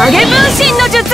影分身の術。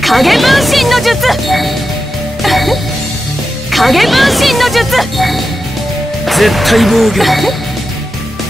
影分身の術。影分身の術。絶対防御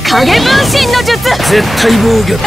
影分身の術。絶対防御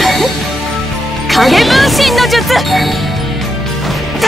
影分身の術。だ。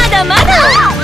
まだまだ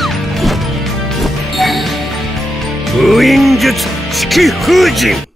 封印術式封陣消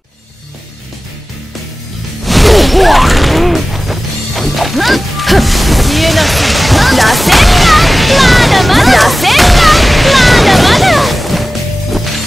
えなさい螺旋がまだまだ螺旋がまだまだ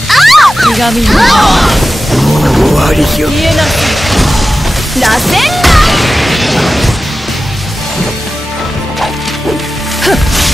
あひがみの終わりよ消えなさい螺旋が消えなさ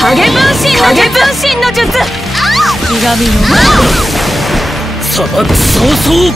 影分身影分身の術。いひがみの砂漠早々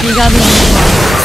ひがみの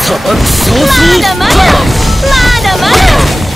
砂漠早ま々だまだ。まだまだ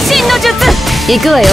身の術。行くわよ。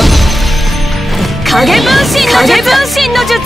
影分身の術影分身の術。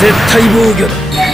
絶対防御だ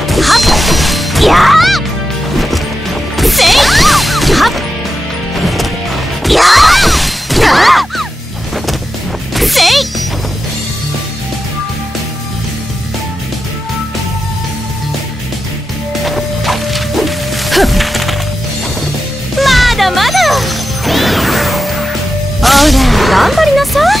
頑張りなさい。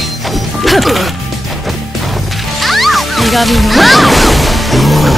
ひがみの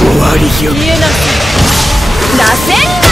終わりよ消えなさ螺旋が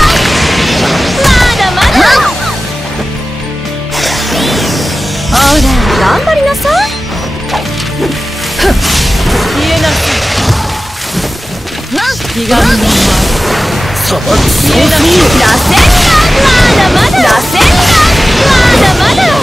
まだまだ。ほら頑張りなさい。い消えなさいひがみの砂漠早消えなさい々螺旋がまだまだ。螺旋がまだまだ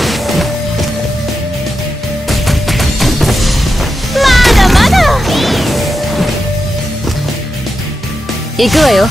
行くわよ。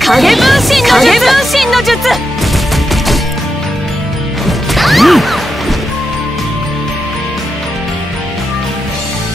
影分身の術。影分身の術。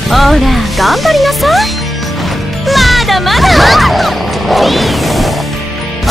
ほら頑張りなさい。まだまだ。ほ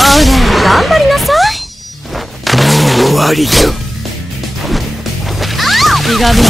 ら頑張りなさい。終わりよ。ひがみの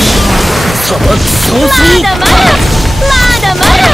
砂漠早ま々だ。まだまだ。まだ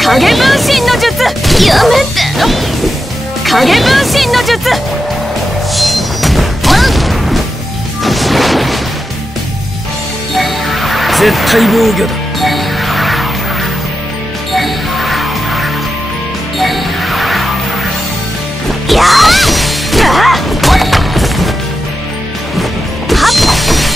影分身やめて影分身の術。絶対防御だ。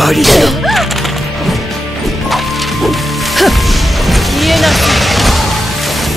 わりよ。消えなさ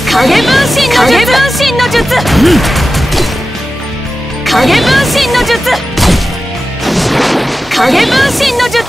ー影分身の術。影分身の術。影分身の術。影分身の術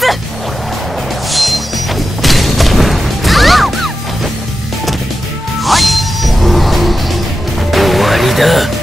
終わりだ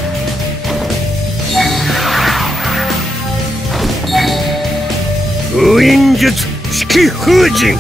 術式風神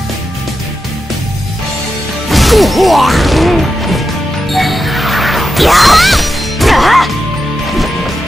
やあ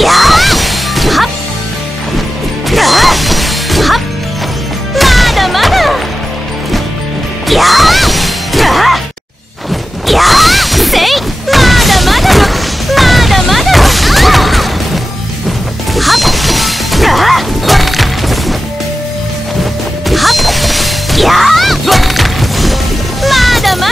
やあやあはっ！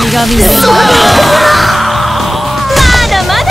まだまだ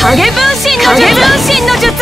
影分身の術影分身の術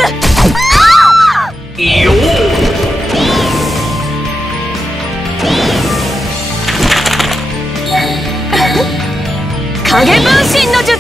影分身の術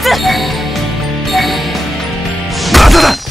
まだだ。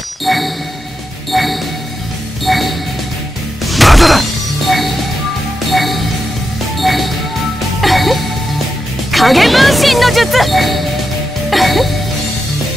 影分身の術。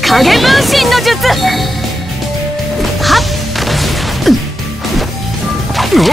影分身の術。はっ。消え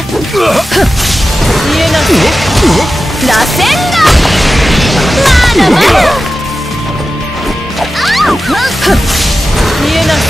なさい螺旋だまだまだ。消えなさ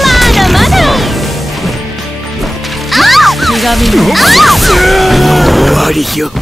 まだまだ。いひがみの終わりよ。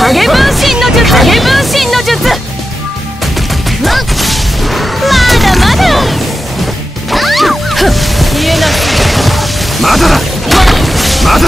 影分身の術影。分身の術。まだまだ。消えなまだだ。まだ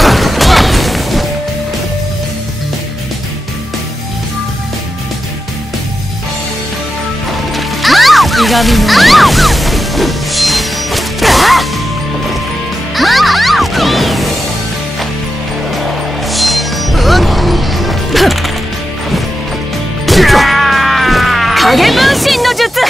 だみの影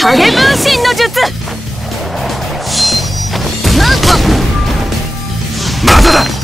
影分身の術。まだだ。